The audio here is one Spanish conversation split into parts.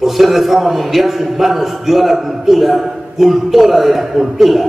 Por ser de fama mundial, sus manos dio a la cultura, cultora de la cultura,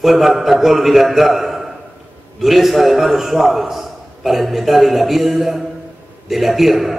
fue Marta Colvin Andrade. Dureza de manos suaves para el metal y la piedra, de la tierra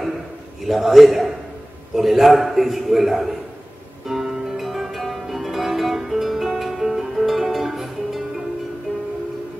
y la madera, con el arte y su relave.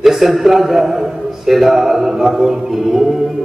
Desentrañas el alma con tu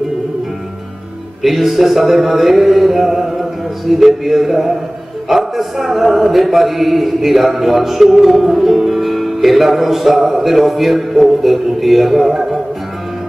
princesa de maderas y de piedra, artesana de París mirando al sur, que la rosa de los vientos de tu tierra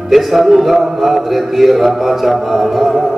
te saluda, madre tierra Pachamama,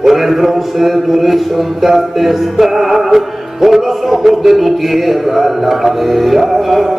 con el bronce de tu horizonte está, con los ojos de tu tierra en la madera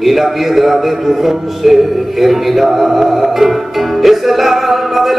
y la piedra de tu bronce germinar.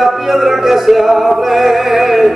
La piedra que se abre,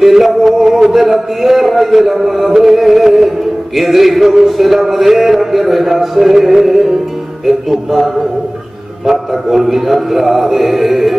el amor de la tierra y de la madre, piedra y bronce la madera que renace en tus manos, Marta Colvin Andrade.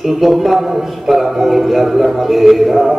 Sus dos manos para moldear la madera,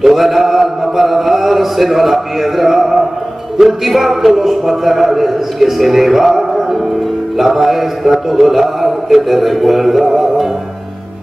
toda el alma para dárselo a la piedra, cultivando los matales que se elevan, la maestra todo el arte te recuerda,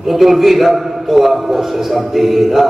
no te olvidan todas voces andinas,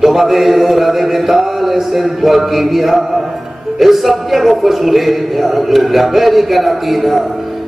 tomadera de metales en tu alquimia, en Santiago fue sureña, de América Latina,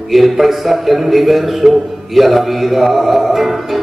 y el paisaje al universo y a la vida.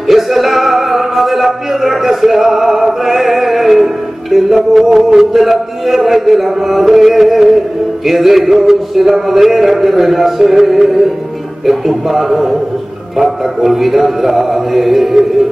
Es el alma de la piedra que se abre, el amor de la tierra y de la madre, piedra y bronce la madera que renace en tus manos, Marta Colvin Andrade.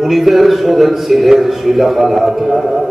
Universo del silencio y la palabra,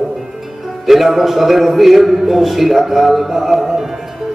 de la rosa de los vientos y la calma,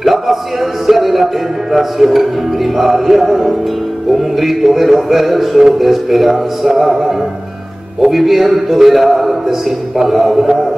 la paciencia de la tentación primaria, con un grito de los versos de esperanza, movimiento del arte sin palabras,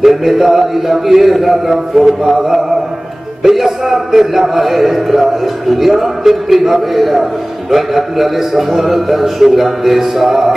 del metal y la piedra transformada, Bellas Artes la maestra, estudiante en primavera, no hay naturaleza muerta en su grandeza,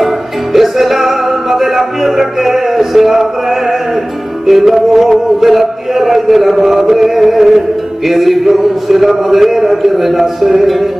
es el alma de la piedra que se abre, el amor de la tierra y de la madre, piedra y bronce la madera que renace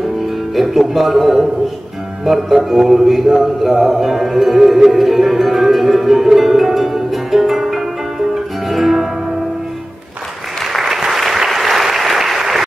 en tus manos, Marta Colvin Andrade.